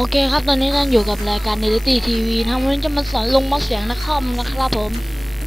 โอเคครับ ตอนนี้ท่านอยู่กับรายการเนลิตี้ทีวีนะครับวันนี้จะมาสอนลงมอดเสียงนักคอมนะครับผม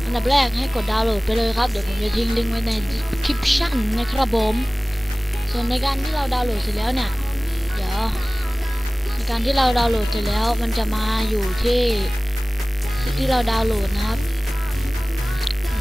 อันดับแรกให้กดดาวน์โหลดไปเลยครับ เดี๋ยวผมจะทิ้งลิงก์ไว้ใน description นะครับผม ส่วนในการที่เราดาวน์โหลดเสร็จแล้วเนี่ย เดี๋ยว ในการที่เราดาวน์โหลดเสร็จแล้วมันจะมาอยู่ที่ที่เราดาวน์โหลดนะครับ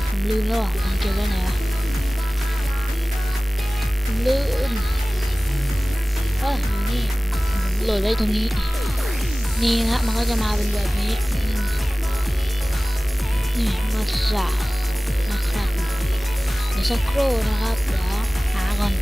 ผมลืมแล้วอะผมเก็บไว้ไหนวะผมลืมเอ้ยอยู่นี่ โหลดไว้ตรงนี้ นี่นะมันก็จะมาเป็นแบบนี้ นี่มาจานะครับเดี๋ยวสักครู่นะครับเดี๋ยวหาก่อน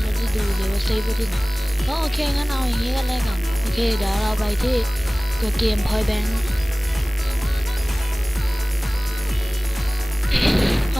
เราจะดูเดี๋ยวว่าเซฟไว้ที่ไหนโอเคงั้นเอาอย่างนี้กันเลยกันโอเคเดี๋ยวเราไปที่ตัวเกม Point Bank เข้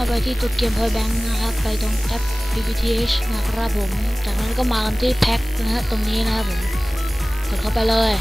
าไปที่จุดเกม Point Bank นะครับ ไปตรงแอป PPTH นะครับผม จากนั้นก็มากันที่แพ็คนะฮะตรงนี้นะครับผมกดเข้าไปเลย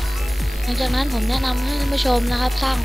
หลังจากนั้นผมแนะนำให้ท่านผู้ชมนะครับ สร้าง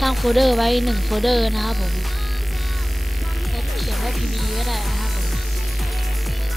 สร้างโฟลเดอร์ไว้หนึ่งโฟลเดอร์นะครับผมแล้วเขียนว่า PB ก็ได้นะครับผม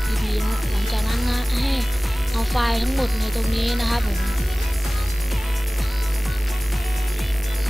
PB นะครับหลังจากนั้นนะให้เอาไฟล์ทั้งหมดในตรงนี้นะครับผม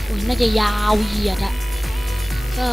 โอ้ยน่าจะยาวเหยียดอะก็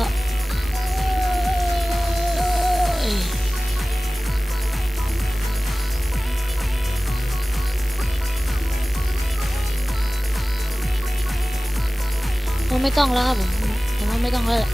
ไม่ต้องแล้วครับผมผมว่าไม่ต้องแล้วแหละ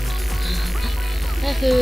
ก็คือ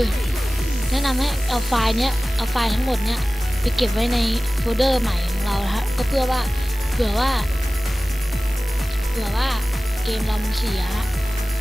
แนะนำให้เอาไฟล์เนี้ยเอาไฟล์ทั้งหมดเนี้ยไปเก็บไว้ในโฟลเดอร์ใหม่ของเราฮะก็เพื่อว่าเผื่อว่าเผื่อว่าเกมเรามันเสีย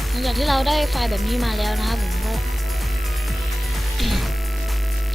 หลังจากที่เราได้ไฟล์แบบนี้มาแล้วนะครับผมก็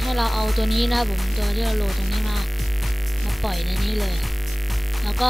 ให้เราเอาตัวนี้นะครับผมตัวที่เราโหลดตรงนี้มา มาปล่อยในนี้เลย แล้วก็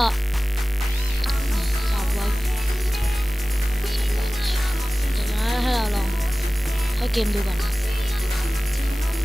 เข้าเกมดูก่อน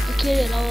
โอเคเดี๋ยวเรา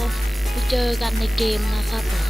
ไปเจอกันในเกมนะครับผม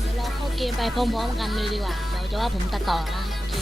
เดี๋ยวเราเข้าเกมไปพร้อมๆกันเลยดีกว่า เดี๋ยวจะว่าผมตัดต่อนะโอเค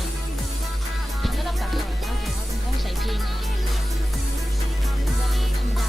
มันก็ต้องตัดต่อนะผมว่ามันต้องใส่เพลงธรรมดา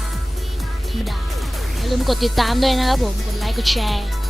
ธรรมดาอย่าลืมกดติดตามด้วยนะครับผม กดไลค์ กดแชร์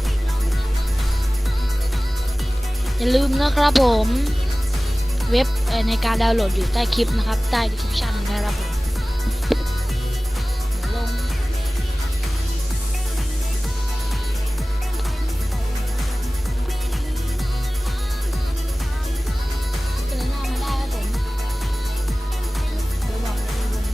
อย่าลืมนะครับผม เว็บในการดาวน์โหลดอยู่ใต้คลิปนะครับ ใต้ description น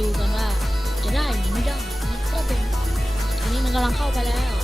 ดูกันว่าจะได้หรือไม่ได้มันก็เป็นอันนี้มันกำลังเข้าไปแล้ว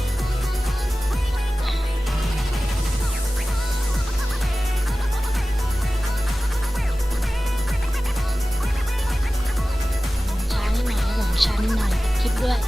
ช้านิดหน่อยผมช้านิดหน่อยตัดคลิปด้วย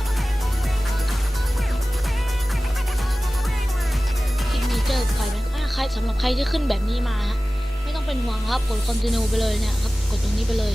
คลิปนี้เจอใครไหมใครสำหรับใครที่ขึ้นแบบนี้มาฮะไม่ต้องเป็นห่วงครับกด continue ไปเลยเนี่ยครับ กดตรงนี้ไปเลย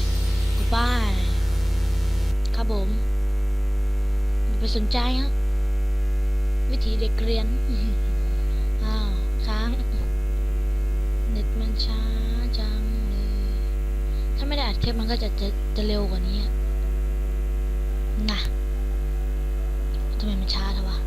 กดป้าย ครับผมอย่าไปสนใจฮะวิธีเด็กเรียน อ้าวค้างเน็ตมันช้าจังเลย ถ้าไม่ได้อัดเทปมันก็จะจะจะเร็วกว่านี้นะทำไมมันช้าทวะ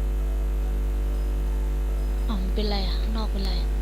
อ๋อมันเป็นไรอะนอกเป็นไรอ๋อ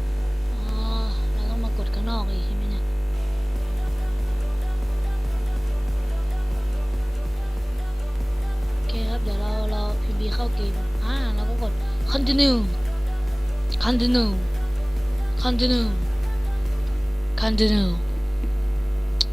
continue continue continue continue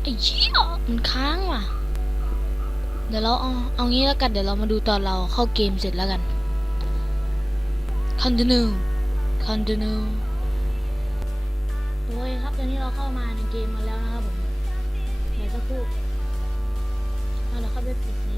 ไอ้เหี้ยมันค้างว่ะ เดี๋ยวเราเอาเอางี้แล้วกัน เดี๋ยวเรามาดูตอนเราเข้าเกมเสร็จแล้วกัน continue continue โอเคครับตอนนี้เราเข้ามาในเกมมาแล้วนะครับผมเดี๋ยวสักครู่เอาเราเข้าไปปิดใน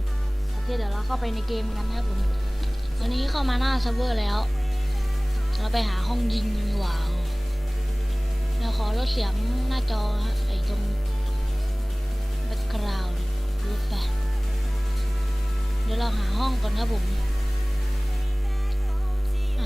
โอเคเดี๋ยวเราเข้าไปในเกมกันนะครับผม ตอนนี้เข้ามาหน้าเซิร์ฟเวอร์แล้ว เราไปหาห้องยิงกันดีกว่าเดี๋ยวขอลดเสียงหน้าจอไอ้ตรงแบ็กกราวด์ลดไปเดี๋ยวเราหาห้องก่อนครับผมอ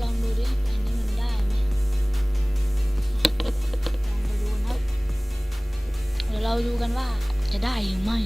ลองดูดิอันนี้มันได้ไหมอลองไปดูนะครับ เดี๋ยวเราดูกันว่าจะได้หรือไม่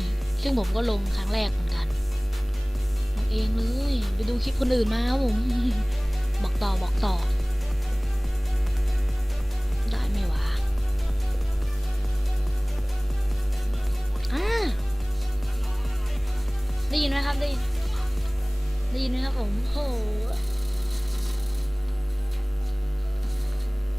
ซึ่งผมก็ลงครั้งแรกเหมือนกัน เองเลย ไปดูคลิปคนอื่นมาครับผม บอกต่อบอกต่อ ได้ไหมวะอ่าได้ยินไหมครับ ได้ยินได้ยินไหมครับผมโห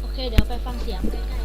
โอเค เดี๋ยวไปฟังเสียงใกล้ๆ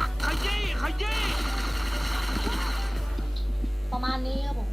ยี้ให้หนักขยี้ขยี้ประมาณนี้ครับผม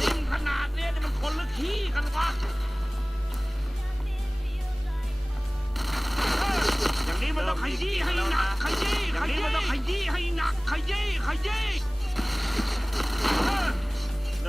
นิ่มขนาดเนี้ยนี่มันคนหรือขี้กันวะเอออย่างนี้มันต้องขยี้ให้หนักขยี้ขยี้มันต้องขยี้ให้หนักขยี้ขยี้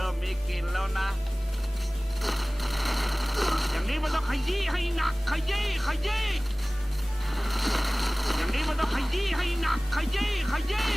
ริ่มมีกลิ่นแล้วนะ อย่างนี้มันต้องขยี้ให้หนัก ขยี้ขยี้อย่างนี้มันต้องขยี้ให้หนัก ขยี้ขยี้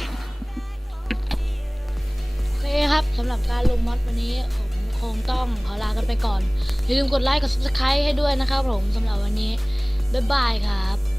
โอเคครับสำหรับการลงมอดวันนี้ผมคงต้องขอลากันไปก่อน อย่าลืมกดไลค์กด subscribe ให้ด้วยนะครับผมสำหรับวันนี้ บ๊ายบายครับ